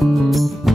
you